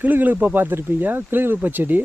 கிளுகிழுப்பை பார்த்துருப்பீங்க. கிளுகிழுப்பை செடி.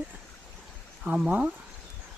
ஆமாம்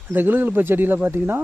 அந்த கிளுகிழுப்பை செடியில் பார்த்தீங்கன்னா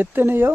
எத்தனையோ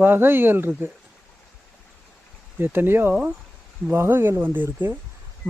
வகைகள் இருக்குது எத்தனையோ வகைகள் வந்து இருக்குது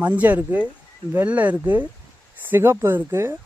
மஞ்சள் இருக்குது வெள்ளை இருக்குது சிகப்பு இருக்குது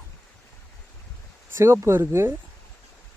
சிகப்பு இருக்குது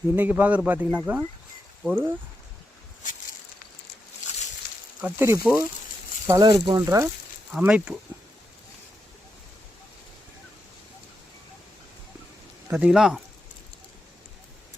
இன்றைக்கி பார்க்குறது பார்த்தீங்கன்னாக்கா ஒரு கத்திரிப்பூ கலர் போன்ற அமைப்பு. பார்த்தீங்களா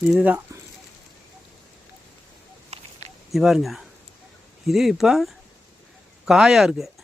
இதுதான். இது பாருங்க. இது இப்போ காயாக இருக்குது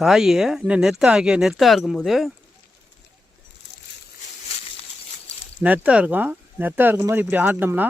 காய் இன்னும் நெத்தாக நெத்தாக இருக்கும்போது நெத்தாக இருக்கும். நெத்தாக இருக்கும்போது இப்படி ஆட்டினோம்னா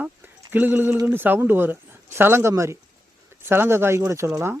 கிளு கிளு கிளுன்னு சவுண்டு வரும். சலங்கை மாதிரி. சலங்கை காய் கூட சொல்லலாம்.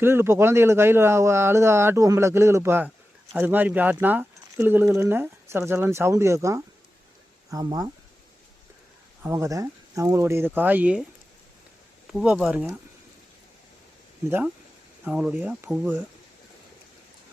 கிளுகிழுப்பை குழந்தைகளுக்கு கையில் அழுக ஆட்டுவோம்ல கிளுகிழுப்பை அது மாதிரி இப்படி ஆட்டினா கிளு கிளு கிளுன்னு சில சிலன்னு சவுண்டு கேட்கும் ஆமாம் அவங்க தான் அவங்களுடைய இது காய் பூவை பாருங்கள் இதுதான் அவங்களுடைய பூவு.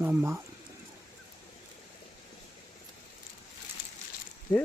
ஆமாம் இது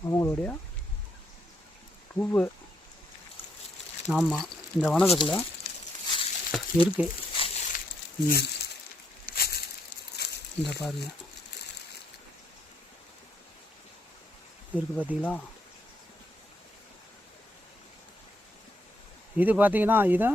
அவங்களுடைய பூவு. ஆமாம் இந்த வனத்துக்குள்ளே இருக்கு. ம். இந்த பாருங்கள் இருக்குது பார்த்தீங்களா இது பார்த்தீங்கன்னா இது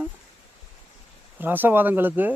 ரசவாதங்களுக்கு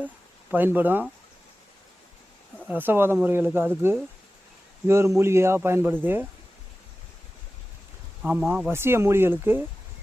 பயன்படும். ரசவாத முறைகளுக்கு அதுக்கு இது ஒரு மூலிகையாக பயன்படுது. ஆமாம் வசிய மூலிகளுக்கு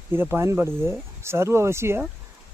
இதை பயன்படுது. சர்வ வசிய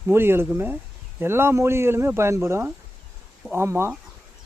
மூலிகளுக்குமே எல்லா மூலிகைகளுமே பயன்படும். ஆமாம்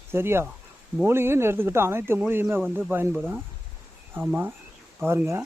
சரியா? மூலிகைன்னு எடுத்துக்கிட்டால் அனைத்து மூலிகையுமே வந்து பயன்படும். ஆமாம் பாருங்கள்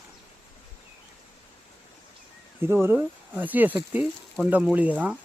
இது ஒரு வசிய சக்தி கொண்ட மூலிகை தான்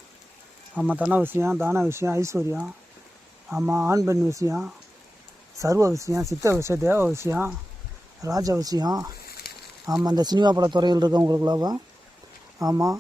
ஆமாம் தன விஷயம் தான விஷயம் ஐஸ்வர்யம். ஆமாம் ஆண் பெண் விஷயம் சர்வ விஷயம் சித்த விஷயம் தேவ விஷயம் ராஜ விஷயம். ஆமாம் இந்த சினிமா பட துறையில் இருக்கவங்களுக்குள்ளவா ஆமாம்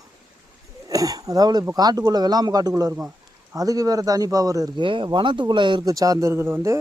அதாவது இப்போ காட்டுக்குள்ளே வெள்ளாமை காட்டுக்குள்ளே இருக்கும். அதுக்கு வேறு தனி பவர் இருக்குது வனத்துக்குள்ளே இருக்க சார்ந்து இருக்கிறது வந்து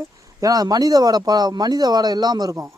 ஏன்னா மனித வாடை ப மனித வாடை இல்லாமல் இருக்கும்.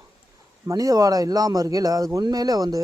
மனித வாடை இல்லாமல் இருக்கையில் அதுக்கு உண்மையிலே வந்து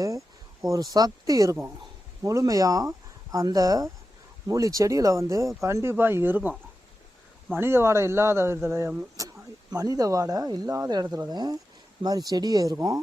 ஒரு சக்தி இருக்கும். முழுமையாக அந்த மூலி செடியில் வந்து கண்டிப்பாக இருக்கும். மனித வாடை இல்லாத இடத்துல மனித வாடை இல்லாத இடத்துல தான் இது மாதிரி செடியே இருக்கும்.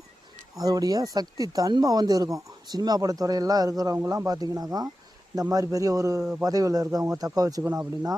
அதோடைய சக்தி தன்மை வந்து இருக்கும். சினிமா படத்துறையெல்லாம் இருக்கிறவங்கலாம் பார்த்தீங்கன்னாக்கா இந்த மாதிரி பெரிய ஒரு பதவியில் இருக்கிறவங்க தக்க வச்சுக்கணும் அப்படின்னா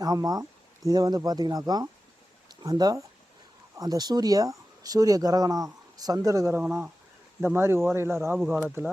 ஆமாம் இதை வந்து பார்த்தீங்கன்னாக்கா அந்த அந்த சூரிய சூரிய கிரகணம் சந்திர கிரகணம் இந்த மாதிரி ஓரையில் ராகு காலத்தில்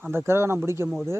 அந்த கிரகணம் பிடிக்கும் போது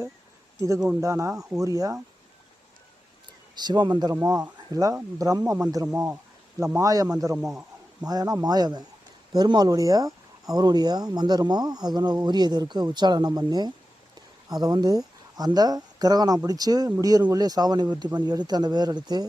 இதுக்கு உண்டான ஊரிய சிவ மந்திரமோ இல்லை பிரம்ம மந்திரமோ இல்லை மாய மந்திரமோ மாயனா மாயவன். பெருமாளுடைய அவருடைய மந்திரமோ அது உரியது இருக்குது உச்சாரணம் பண்ணி. அதை வந்து அந்த கிரகணம் பிடிச்சி முடியறவங்களே சாவணி விருத்தி பண்ணி எடுத்து அந்த வேர் எடுத்து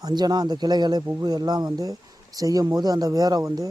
அஞ்சனா அந்த கிளைகளை பூவு எல்லாம் வந்து செய்யும் போது அந்த வேரை வந்து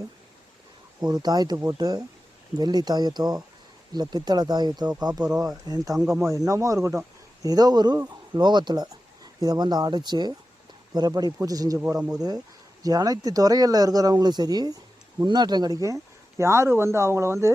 ஒரு தாயத்தை போட்டு வெள்ளி தாயத்தோ இல்லை பித்தளை தாயத்தோ காப்பரோ என் தங்கமோ என்னமோ இருக்கட்டும் ஏதோ ஒரு லோகத்தில் இதை வந்து அடைச்சி பிறப்படி பூஜை செஞ்சு போடும்போது அனைத்து துறைகளில் இருக்கிறவங்களும் சரி முன்னேற்றம் கிடைக்கும். யார் வந்து அவங்கள வந்து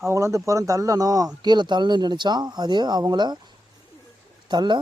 அவங்கள வந்து புறம் தள்ளணும் கீழே தள்ளணும்னு நினச்சா அது அவங்கள தள்ள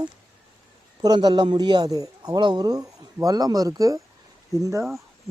புறம் தள்ள முடியாது. அவ்வளோ ஒரு வல்லம் இருக்குது இந்த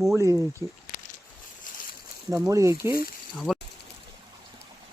மூலிகைக்கு. இந்த மூலிகைக்கு அவ்வளோ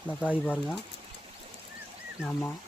இந்த காய் பாருங்கள் ஆமாம்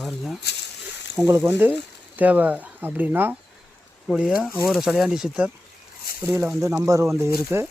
பாருங்கள் உங்களுக்கு வந்து தேவை அப்படின்னா உடைய ஒவ்வொரு சடையாண்டி சித்தர் குடியில் வந்து நம்பர் வந்து இருக்குது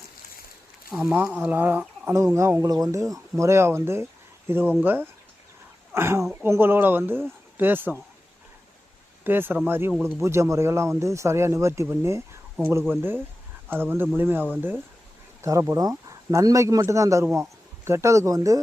ஆமாம் அதில் அணுகுங்க. உங்களுக்கு வந்து முறையாக வந்து இது உங்கள் உங்களோட வந்து பேசும். பேசுகிற மாதிரி உங்களுக்கு பூஜை முறைகள்லாம் வந்து சரியாக நிவர்த்தி பண்ணி உங்களுக்கு வந்து அதை வந்து முழுமையாக வந்து தரப்படும். நன்மைக்கு மட்டும்தான் தருவோம். கெட்டதுக்கு வந்து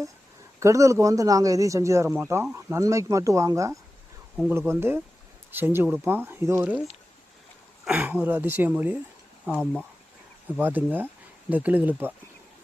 கெடுதலுக்கு வந்து நாங்கள் எதையும் செஞ்சு தர மாட்டோம். நன்மைக்கு மட்டும் வாங்க. உங்களுக்கு வந்து செஞ்சு கொடுப்பான் இது ஒரு ஒரு அதிசய மொழி. ஆமாம் பார்த்துங்க இந்த கிளுகிழுப்பை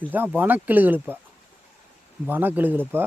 இதுதான் வனக்கிளுகிழுப்பா வனக்கிளுகிழுப்பா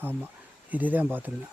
ஆமாம் இதுதான் பார்த்துருங்க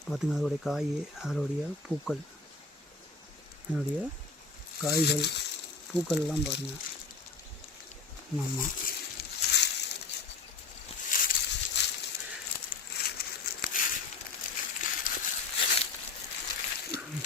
பார்த்துங்க அதோடைய காய் அதனுடைய பூக்கள். அதனுடைய காய்கள் பூக்கள் எல்லாம் பாருங்கள் ஆமாம்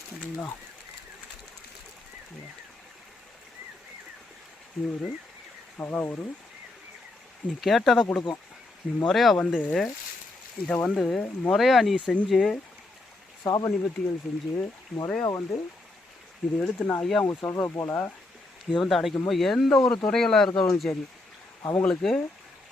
சரிங்களா நீ ஒரு அவ்வளோ ஒரு நீ கேட்டதை கொடுக்கும். நீ முறையாக வந்து இதை வந்து முறையாக நீ செஞ்சு சாப நிபத்திகள் செஞ்சு முறையாக வந்து இதை எடுத்து நான் ஐயா அவங்க சொல்கிறது போல் இதை வந்து அடைக்கும்போது எந்த ஒரு துறையில் இருக்கிறவங்களும் சரி அவங்களுக்கு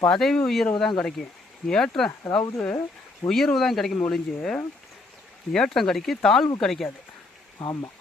பதவி உயர்வு தான் கிடைக்கும். ஏற்றம் அதாவது உயர்வு தான் கிடைக்கும் ஒழிஞ்சு ஏற்றம் கிடைக்கும் தாழ்வு கிடைக்காது. ஆமாம்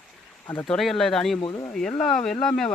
அந்த துறைகளில் இதை அணியும் போது எல்லா எல்லாமே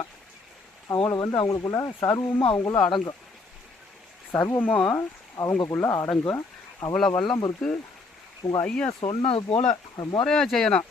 அவங்கள வந்து அவங்களுக்குள்ள சர்வமும் அவங்களும் அடங்கும். சர்வமும் அவங்கக்குள்ளே அடங்கும். அவ்வளோ வல்லம் இருக்குது உங்கள் ஐயா சொன்னது போல் முறையாக செய்யணும்.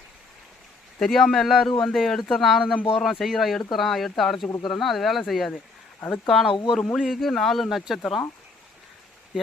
தெரியாமல் எல்லோரும் வந்து எடுத்துறான் ஆனந்தம் போடுறான் செய்கிறான் எடுக்கிறான் எடுத்து அடைச்சி கொடுக்குறோன்னா அது வேலை செய்யாது. அதுக்கான ஒவ்வொரு மூலிகைக்கு நாலு நட்சத்திரம்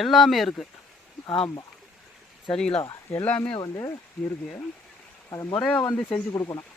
எல்லாமே இருக்குது ஆமாம் சரிங்களா? எல்லாமே வந்து இருக்குது அதை முறையாக வந்து செஞ்சு கொடுக்கணும்.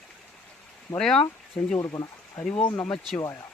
முறையாக செஞ்சு கொடுக்கணும். அறிவோம் நமச்சிவாயா.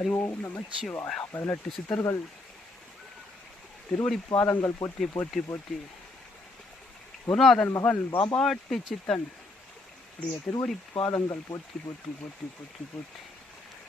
அறிவோம் நமச்சிவாயா. பதினெட்டு சித்தர்கள் திருவடி பாதங்கள் போற்றி போற்றி போற்றி. குருநாதன் மகன் பாம்பாட்டி சித்தன். உடைய திருவடி பாதங்கள் போற்றி போற்றி போற்றி போற்றி போற்றி.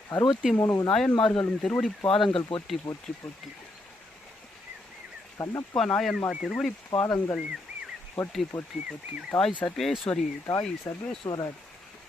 அறுபத்தி மூணு நாயன்மார்களும் திருவடி பாதங்கள் போற்றி போற்றி போற்றி. கண்ணப்ப நாயன்மார் திருவடி பாதங்கள் போற்றி போற்றி போற்றி. தாய் சர்வேஸ்வரி தாய் சர்வேஸ்வரர்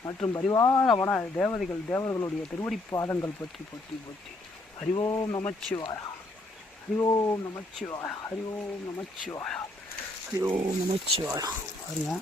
மற்றும் பரிவார வன தேவதைகள் தேவர்களுடைய திருவடி பாதங்கள் போற்றி போற்றி போற்றி. ஹரிவோம் நமச்சிவாயா. ஹரிவோம் நமச்சிவாயா. ஹரிவோம் நமச்சிவாயா. ஹரிவோம் நமச்சிவாயா. பாருங்க.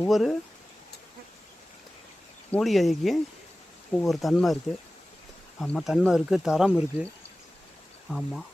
ஒவ்வொரு மூலிகைக்கு ஒவ்வொரு தன்மை இருக்குது ஆமாம் தன்மை இருக்குது தரம் இருக்குது ஆமாம்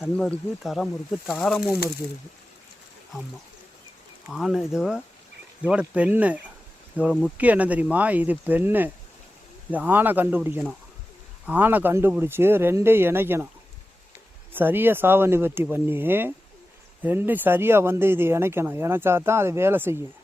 தன்மை இருக்குது தரம் இருக்குது தாரமும் இருக்குது இதுக்கு ஆமாம் ஆண் இது இதோட பெண்ணு இதோட முக்கியம் என்ன தெரியுமா? இது பெண்ணு. இது ஆணை கண்டுபிடிக்கணும். ஆணை கண்டுபிடிச்சி ரெண்டையும் இணைக்கணும். சரியாக சாவ நிவர்த்தி பண்ணி ரெண்டும் சரியாக வந்து இது இணைக்கணும். இணைச்சா தான் அது வேலை செய்யும்.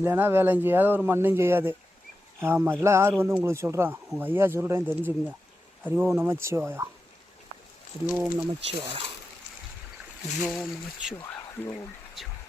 இல்லைன்னா வேலை செய்யாத ஒரு மண்ணும் செய்யாது. ஆமாம் இதெல்லாம் யார் வந்து உங்களுக்கு சொல்கிறான் உங்கள் ஐயா சொல்கிறேன்னு தெரிஞ்சுக்கங்க. ஹரி ஓம் நமச்சிவாயா. ஹரி ஓம் நமச்சிவாயா. ஹரி ஓம் நமச்சிவாயா. ஹரி ஓம் நமச்சிவாயா.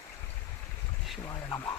சிவாய நமா.